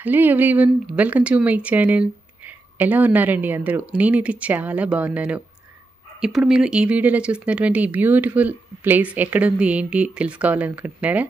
Hello everyone welcome to my channel. ఎలా ఉన్నారండి అందరూ? నేనైతే చాలా బాగున్నాను. ఇప్పుడు మీరు ఈ వీడియోలో చూస్తున్నటువంటి ఈ బ్యూటిఫుల్ ప్లేస్ ఎక్కడుంది ఏంటి తెలుసుకోవాలనుకుంటున్నారా?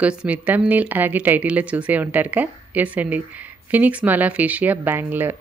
కోర్స్ మీరు తమ్నీల్ అలాగే టైటిల్లో చూసే ఉంటారు కా ఎస్ అండి. Phoenix mall of Asia Bangalore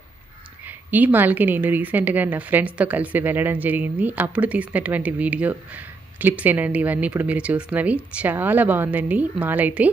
ఈ మాల్కి నేను రీసెంట్గా నా ఫ్రెండ్స్తో కలిసి వెళ్ళడం జరిగింది. అప్పుడు తీసినటువంటి వీడియో క్లిప్స్ ఏనండి ఇవన్నీ ఇప్పుడు మీరు చూస్తున్నవి. చాలా బాగుందండి మాల్ అయితే.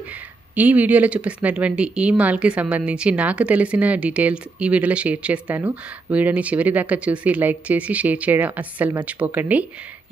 ఈ వీడియోలో చూపిస్తున్నటువంటి ఈ మాల్కి సంబంధించి నాకు తెలిసిన డీటెయిల్స్ ఈ వీడియోలో షేర్ చేస్తాను. వీడియోని చివరి దాకా చూసి లైక్ చేసి షేర్ చేయడం అస్సలు మర్చిపోకండి.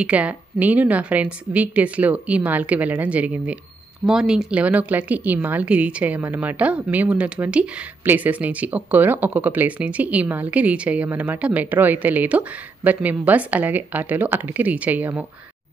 ఇక నేను నా ఫ్రెండ్స్ వీక్ డేస్లో ఈ మాల్కి వెళ్ళడం జరిగింది. మార్నింగ్ లెవెన్ ఓ క్లాక్కి ఈ మాల్కి రీచ్ అయ్యామన్నమాట. మేము ఉన్నటువంటి ప్లేసెస్ నుంచి ఒక్కోరం ఒక్కొక్క ప్లేస్ నుంచి ఈ మాల్కి రీచ్ అయ్యామన్నమాట. మెట్రో అయితే లేదు బట్ మేము బస్ అలాగే ఆటోలో అక్కడికి రీచ్ అయ్యాము.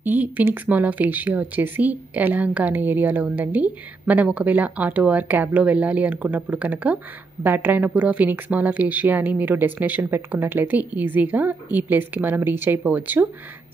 ఈ ఫినిక్స్ మాల్ ఆఫ్ ఏషియా వచ్చేసి యలహంక అనే ఏరియాలో ఉందండి. మనం ఒకవేళ ఆటో ఆర్ క్యాబ్లో వెళ్ళాలి అనుకున్నప్పుడు కనుక Byatarayanapura Phoenix mall of Asia అని మీరు డెస్టినేషన్ పెట్టుకున్నట్లయితే ఈజీగా ఈ ప్లేస్కి మనం రీచ్ అయిపోవచ్చు.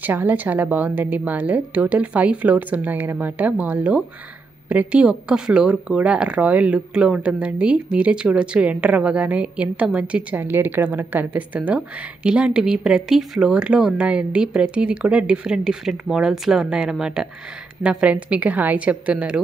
చాలా చాలా బాగుందండి మాల్ టోటల్ ఫైవ్ ఫ్లోర్స్ ఉన్నాయన్నమాట మాల్లో ప్రతి ఒక్క ఫ్లోర్ కూడా రాయల్ లుక్లో ఉంటుందండి. మీరే చూడొచ్చు ఎంటర్ అవ్వగానే ఎంత మంచి చాండిలియర్ ఇక్కడ మనకు కనిపిస్తుందో. ఇలాంటివి ప్రతి ఫ్లోర్లో ఉన్నాయండి. ప్రతిది కూడా డిఫరెంట్ డిఫరెంట్ మోడల్స్లో ఉన్నాయన్నమాట. నా ఫ్రెండ్స్ మీకు హాయ్ చెప్తున్నారు.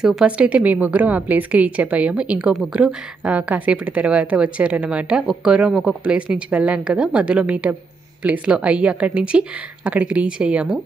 సో ఫస్ట్ అయితే మేము ముగ్గురం ఆ ప్లేస్కి రీచ్ అయిపోయాము. ఇంకో ముగ్గురు కాసేపటి తర్వాత వచ్చారనమాట ఒక్కరో ఒక్కొక్క ప్లేస్ నుంచి వెళ్ళాం కదా. మధ్యలో మీటప్ ప్లేస్లో అయ్యి అక్కడి నుంచి అక్కడికి రీచ్ అయ్యాము.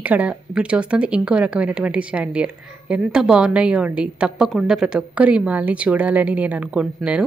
ఇక్కడ మీరు చూస్తుంది ఇంకో రకమైనటువంటి షాండియర్ ఎంత బాగున్నాయో అండి. తప్పకుండా ప్రతి ఒక్కరు ఈ మాల్ని చూడాలని నేను అనుకుంటున్నాను.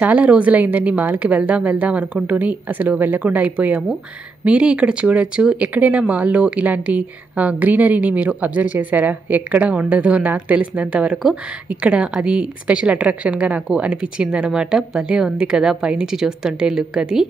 చాలా రోజులైందండి మాల్కి వెళ్దాం వెళ్దాం అనుకుంటూనే అసలు వెళ్ళకుండా అయిపోయాము. మీరే ఇక్కడ చూడొచ్చు. ఎక్కడైనా మాల్లో ఇలాంటి గ్రీనరీని మీరు అబ్జర్వ్ చేశారా? ఎక్కడ ఉండదు నాకు తెలిసినంత వరకు. ఇక్కడ అది స్పెషల్ అట్రాక్షన్గా నాకు అనిపించింది అనమాట భలే ఉంది కదా పైనుంచి చూస్తుంటే లుక్ అది.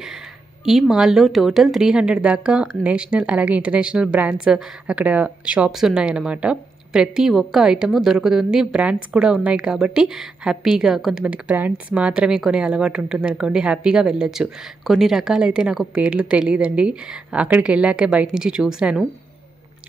ఈ మాల్లో టోటల్ త్రీ హండ్రెడ్ దాకా నేషనల్ అలాగే ఇంటర్నేషనల్ బ్రాండ్స్ అక్కడ షాప్స్ ఉన్నాయన్నమాట. ప్రతి ఒక్క ఐటము దొరుకుతుంది. బ్రాండ్స్ కూడా ఉన్నాయి కాబట్టి హ్యాపీగా కొంతమందికి బ్రాండ్స్ మాత్రమే కొనే అలవాటు ఉంటుంది అనుకోండి హ్యాపీగా వెళ్ళొచ్చు. కొన్ని రకాలైతే నాకు పేర్లు తెలియదండి. అక్కడికి వెళ్ళాకే బయట నుంచి చూశాను.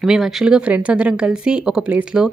మేము యాక్చువల్గా ఫ్రెండ్స్ అందరం కలిసి ఒక ప్లేస్లో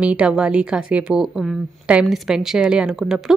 మీట్ అవ్వాలి కాసేపు టైంని స్పెండ్ చేయాలి అనుకున్నప్పుడు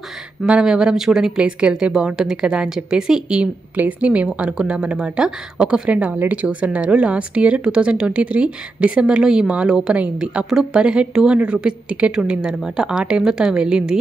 మనం ఎవరం చూడని ప్లేస్కి వెళ్తే బాగుంటుంది కదా అని చెప్పేసి ఈ ప్లేస్ని మేము అనుకున్నామన్నమాట ఒక ఫ్రెండ్ ఆల్రెడీ చూస్తున్నారు last year two thousand twenty three డిసెంబర్లో ఈ మాల్ ఓపెన్ అయింది. అప్పుడు per head two hundred rupees ticket ఉండిందనమాట ఆ టైంలో తను వెళ్ళింది.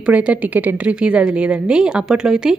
ఇప్పుడైతే టికెట్ ఎంట్రీ ఫీజు అది లేదండి. అప్పట్లో అయితే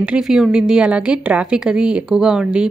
ఎంట్రీ ఫీ ఉండింది. అలాగే ట్రాఫిక్ అది ఎక్కువగా ఉండి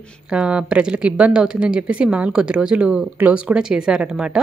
ప్రజలకు ఇబ్బంది అవుతుందని చెప్పేసి మాల్ కొద్ది రోజులు క్లోజ్ కూడా చేశారనమాట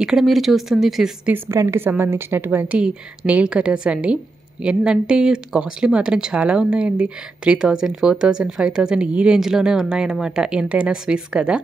ఇక్కడ మీరు చూస్తుంది ఫిస్ ఫిస్ బ్రాండ్కి సంబంధించినటువంటి నెయిల్ కటర్స్ అండి. ఎన్నంటే కాస్ట్లీ మాత్రం చాలా ఉన్నాయండి. Three thousand four thousand five thousand ఈ రేంజ్లోనే ఉన్నాయన్నమాట. ఎంతైనా స్విస్ కదా.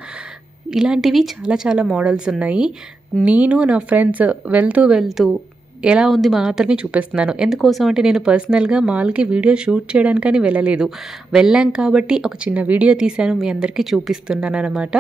ఇలాంటివి చాలా చాలా మోడల్స్ ఉన్నాయి. నేను నా ఫ్రెండ్స్ వెళ్తూ వెళ్తూ ఎలా ఉంది మాత్రమే చూపిస్తున్నాను. ఎందుకోసం అంటే నేను పర్సనల్గా మాల్కి వీడియో షూట్ చేయడానికని వెళ్ళలేదు. వెళ్ళాం కాబట్టి ఒక చిన్న వీడియో తీశాను మీ అందరికీ చూపిస్తున్నాను అనమాట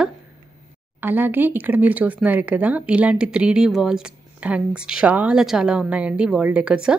అలాగే ఇక్కడ మీరు చూస్తున్నారు కదా ఇలాంటి త్రీ వాల్స్ హ్యాంగ్స్ చాలా చాలా ఉన్నాయండి వాల్ డెకర్స్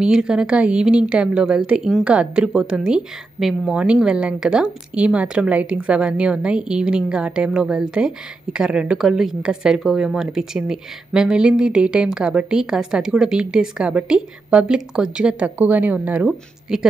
మీరు కనుక ఈవినింగ్ టైంలో వెళ్తే ఇంకా అద్దరిపోతుంది. మేము మార్నింగ్ వెళ్ళాం కదా ఈ మాత్రం లైటింగ్స్ అవన్నీ ఉన్నాయి. ఈవినింగ్ ఆ టైంలో వెళ్తే ఇక రెండు కళ్ళు ఇంకా సరిపోవేమో అనిపించింది. మేము వెళ్ళింది డే టైం కాబట్టి కాస్త అది కూడా వీక్ డేస్ కాబట్టి పబ్లిక్ కొద్దిగా తక్కువగానే ఉన్నారు. ఇక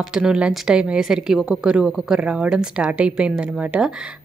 ఆఫ్టర్నూన్ లంచ్ టైం అయ్యేసరికి ఒక్కొక్కరు ఒక్కొక్కరు రావడం స్టార్ట్ అయిపోయిందనమాట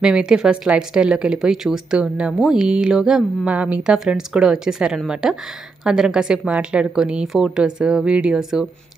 మేమైతే ఫస్ట్ లైఫ్ స్టైల్లోకి వెళ్ళిపోయి చూస్తూ ఉన్నాము. ఈలోగా మా మిగతా ఫ్రెండ్స్ కూడా అనమాట అందరం కాసేపు మాట్లాడుకొని ఫొటోస్ వీడియోస్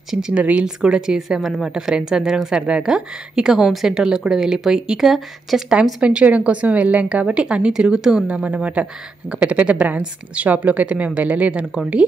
చిన్న చిన్న రీల్స్ కూడా చేసామన్నమాట ఫ్రెండ్స్ అందరం సరదాగా. ఇక హోమ్ సెంటర్లో కూడా వెళ్ళిపోయి ఇక జస్ట్ టైం స్పెండ్ చేయడం కోసం వెళ్ళాం కాబట్టి అన్నీ తిరుగుతూ ఉన్నామన్నమాట. ఇంకా పెద్ద పెద్ద బ్రాండ్స్ షాప్లోకి అయితే మేము వెళ్ళలేదనుకోండి.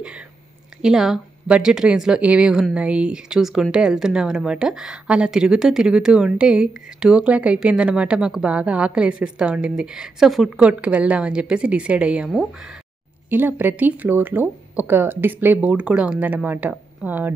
ఇలా బడ్జెట్ రేంజ్లో ఏవేవి ఉన్నాయి చూసుకుంటే వెళ్తున్నాం అనమాట అలా తిరుగుతూ తిరుగుతూ ఉంటే టూ ఓ క్లాక్ అయిపోయిందనమాట మాకు బాగా ఆకలి వేసేస్తూ ఉండింది. సో ఫుడ్ కోర్ట్కి వెళ్దామని చెప్పేసి డిసైడ్ అయ్యాము. ఇలా ప్రతి ఫ్లోర్లో ఒక డిస్ప్లే బోర్డు కూడా ఉందన్నమాట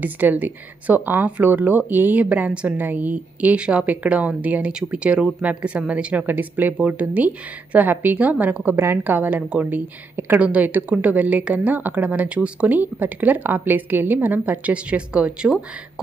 డిజిటల్ది. సో ఆ ఫ్లోర్లో ఏ ఏ బ్రాండ్స్ ఉన్నాయి ఏ షాప్ ఎక్కడ ఉంది అని చూపించే రూట్ మ్యాప్కి సంబంధించిన ఒక డిస్ప్లే బోర్డు ఉంది. సో హ్యాపీగా మనకు ఒక బ్రాండ్ కావాలనుకోండి ఎక్కడుందో ఎత్తుక్కుంటూ వెళ్ళే కన్నా అక్కడ మనం చూసుకొని పర్టికులర్ ఆ ప్లేస్కి వెళ్ళి మనం పర్చేస్ చేసుకోవచ్చు.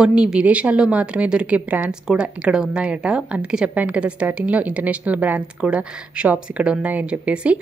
కొన్ని విదేశాల్లో మాత్రమే దొరికే బ్రాండ్స్ కూడా ఇక్కడ ఉన్నాయట. అందుకే చెప్పాను కదా స్టార్టింగ్లో ఇంటర్నేషనల్ బ్రాండ్స్ కూడా షాప్స్ ఇక్కడ ఉన్నాయని చెప్పేసి.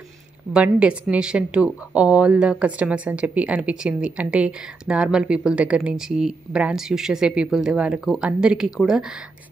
One destination to all the customers అని చెప్పి అనిపించింది. అంటే నార్మల్ పీపుల్ దగ్గర నుంచి బ్రాండ్స్ యూస్ చేసే పీపుల్ వరకు అందరికీ కూడా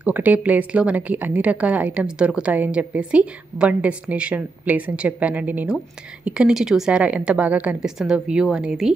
ఒకటే ప్లేస్లో మనకి అన్ని రకాల ఐటమ్స్ దొరుకుతాయని చెప్పేసి వన్ డెస్టినేషన్ ప్లేస్ అని చెప్పానండి నేను. ఇక్కడి నుంచి చూసారా ఎంత బాగా కనిపిస్తుందో వ్యూ అనేది.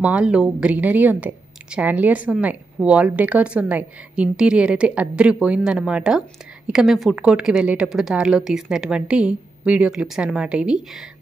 మాల్లో గ్రీనరీ ఉంది చాండ్లియర్స్ ఉన్నాయి వాల్ డెకర్స్ ఉన్నాయి ఇంటీరియర్ అయితే అద్దరిపోయిందనమాట ఇక మేము ఫుడ్ కోర్ట్కి వెళ్ళేటప్పుడు దారిలో తీసినటువంటి వీడియో క్లిప్స్ అనమాట ఇవి.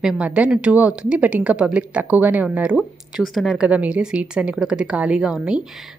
మేము మధ్యాహ్నం టూ అవుతుంది బట్ ఇంకా పబ్లిక్ తక్కువగానే ఉన్నారు. చూస్తున్నారు కదా మీరే సీట్స్ అన్నీ కూడా కొద్దిగా ఖాళీగా ఉన్నాయి.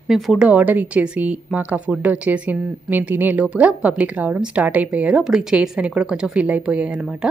మేము ఫుడ్ ఆర్డర్ ఇచ్చేసి మాకు ఆ ఫుడ్ వచ్చేసి మేము తినే లోపుగా పబ్లిక్ రావడం స్టార్ట్ అయిపోయారు. అప్పుడు ఈ చైర్స్ అన్నీ కూడా కొంచెం ఫిల్ అయిపోయాయి అనమాట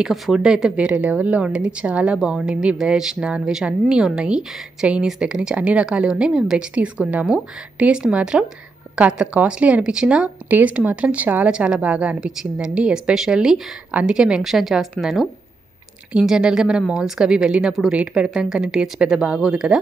ఇక ఫుడ్ అయితే వేరే లెవెల్లో ఉండింది చాలా బాగుండింది. వెజ్ నాన్ వెజ్ అన్నీ ఉన్నాయి. చైనీస్ దగ్గర నుంచి అన్ని రకాలు ఉన్నాయి. మేము వెజ్ తీసుకున్నాము. టేస్ట్ మాత్రం కాస్త కాస్ట్లీ అనిపించిన టేస్ట్ మాత్రం చాలా చాలా బాగా అనిపించిందండి. ఎస్పెషల్లీ అందుకే మెన్షన్ చేస్తున్నాను. ఇన్ జనరల్గా మనం మాల్స్కి అవి వెళ్ళినప్పుడు రేట్ పెడతాం కానీ టేస్ట్ పెద్ద బాగోదు కదా.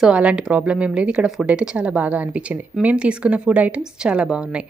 సో అలాంటి ప్రాబ్లం ఏం లేదు. ఇక్కడ ఫుడ్ అయితే చాలా బాగా అనిపించింది. మేము తీసుకున్న ఫుడ్ ఐటమ్స్ చాలా బాగున్నాయి.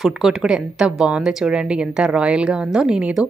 ఫుడ్ కోర్ట్ కూడా ఎంత బాగుందో చూడండి ఎంత రాయల్గా ఉందో. నేను ఏదో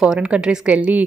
ఫారెన్ కంట్రీస్కి వెళ్ళి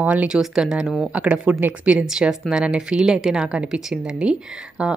మాల్ని చూస్తున్నాను అక్కడ ఫుడ్ని ఎక్స్పీరియన్స్ చేస్తున్నాను అనే ఫీల్ అయితే నాకు అనిపించిందండి.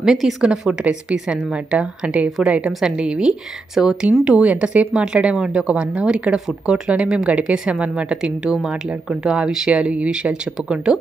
మేము తీసుకున్న ఫుడ్ రెసిపీస్ అనమాట అంటే ఫుడ్ ఐటమ్స్ అండి ఇవి. సో తింటూ ఎంతసేపు మాట్లాడామో అండి ఒక వన్ అవర్ ఇక్కడ ఫుడ్ కోర్ట్లోనే మేము గడిపేసామన్నమాట తింటూ మాట్లాడుకుంటూ ఆ విషయాలు ఈ విషయాలు చెప్పుకుంటూ.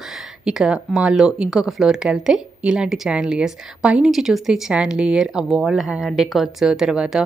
ఇక మాల్లో ఇంకొక ఫ్లోర్కి వెళ్తే ఇలాంటి చాన్లియర్స్ పైనుంచి చూస్తే చాన్లియర్ ఆ వాల్ డెకర్స్ తర్వాత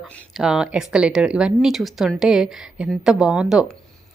థియేటర్ ఇవన్నీ చూస్తుంటే ఎంత బాగుందో.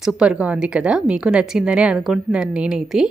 సూపర్గా ఉంది కదా. మీకు నచ్చిందనే అనుకుంటున్నాను నేనైతే.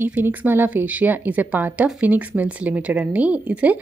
ఈ Phoenix mall of Asia is a part of Phoenix mills limited అండి. Is a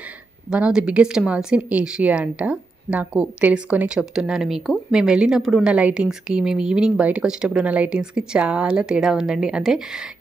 one of the biggest malls in Asia అంట. నాకు తెలుసుకొని చెప్తున్నాను మీకు. మేము వెళ్ళినప్పుడు ఉన్న లైటింగ్స్కి మేము ఈవినింగ్ బయటకు వచ్చేటప్పుడు ఉన్న లైటింగ్స్కి చాలా తేడా ఉందండి. అంటే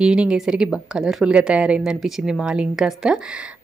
ఈవినింగ్ వేసరికి బాగా కలర్ఫుల్గా తయారైంది అనిపించింది మాల్ ఇంకాస్త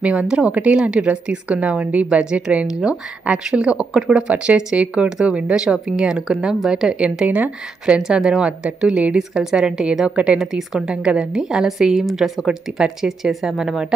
మేమందరం ఒకటే లాంటి డ్రెస్ తీసుకున్నామండి బడ్జెట్ రేంజ్లో యాక్చువల్గా ఒక్కటి కూడా పర్చేస్ చేయకూడదు విండో షాపింగే అనుకున్నాం. బట్ ఎంతైనా ఫ్రెండ్స్ అందరం అద్దట్టు లేడీస్ కలిసారంటే ఏదో ఒకటైనా తీసుకుంటాం కదండి. అలా సేమ్ డ్రెస్ ఒకటి పర్చేస్ చేసామన్నమాట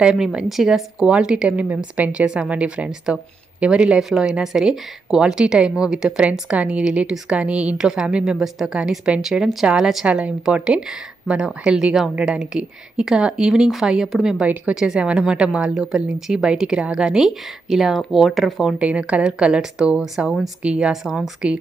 టైంని మంచిగా క్వాలిటీ టైంని మేము స్పెండ్ చేసామండి ఫ్రెండ్స్తో ఎవరి లైఫ్లో అయినా సరే క్వాలిటీ టైము విత్ ఫ్రెండ్స్ కానీ రిలేటివ్స్ కానీ ఇంట్లో ఫ్యామిలీ మెంబర్స్తో కానీ స్పెండ్ చేయడం చాలా చాలా ఇంపార్టెంట్ మనం హెల్దీగా ఉండడానికి. ఇక ఈవినింగ్ ఫైవ్ అప్పుడు మేము బయటకు వచ్చేసామన్నమాట మాల్ లోపల నుంచి. బయటికి రాగానే ఇలా వాటర్ ఫౌంటైన్ కలర్ కలర్స్తో సౌండ్స్కి ఆ సాంగ్స్కి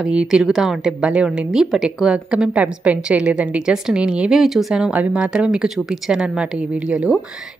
అవి తిరుగుతూ ఉంటే భలే ఉండింది. బట్ ఎక్కువ మేము టైం స్పెండ్ చేయలేదండి. జస్ట్ నేను ఏవేవి చూసానో అవి మాత్రమే మీకు చూపించాను అనమాట ఈ వీడియోలో.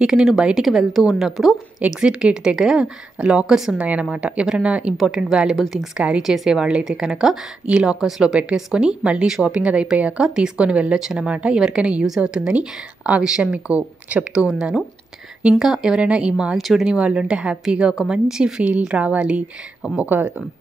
ఇక నేను బయటికి వెళ్తూ ఉన్నప్పుడు ఎగ్జిట్ గేట్ దగ్గర లాకర్స్ ఉన్నాయన్నమాట. ఎవరైనా ఇంపార్టెంట్ వాల్యుబుల్ థింగ్స్ క్యారీ చేసే వాళ్ళైతే కనుక ఈ లాకర్స్లో పెట్టేసుకొని మళ్ళీ షాపింగ్ అది అయిపోయాక తీసుకొని వెళ్ళొచ్చు అనమాట ఎవరికైనా యూజ్ అవుతుందని ఆ విషయం మీకు చెప్తూ ఉన్నాను. ఇంకా ఎవరైనా ఈ మాల్ చూడని వాళ్ళు ఉంటే హ్యాపీగా ఒక మంచి ఫీల్ రావాలి. ఒక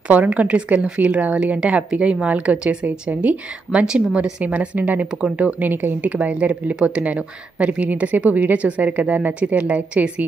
ఫారెన్ కంట్రీస్కి వెళ్ళిన ఫీల్ రావాలి అంటే హ్యాపీగా ఈ మాల్కి వచ్చేసేయచ్చండి. మంచి మెమరీస్ని మనసు నిండా నింపుకుంటూ నేను ఇక ఇంటికి బయలుదేరి వెళ్ళిపోతున్నాను. మరి మీరు ఇంతసేపు వీడియో చూసారు కదా నచ్చితే లైక్ చేసి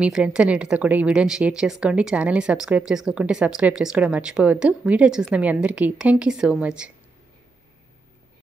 మీ ఫ్రెండ్స్ అన్నిటితో కూడా ఈ వీడియోని షేర్ చేసుకోండి. ఛానల్ని సబ్స్క్రైబ్ చేసుకోకుంటే సబ్స్క్రైబ్ చేసుకోవడం మర్చిపోవద్దు. వీడియో చూసిన మీ అందరికీ థ్యాంక్ యూ సో మచ్.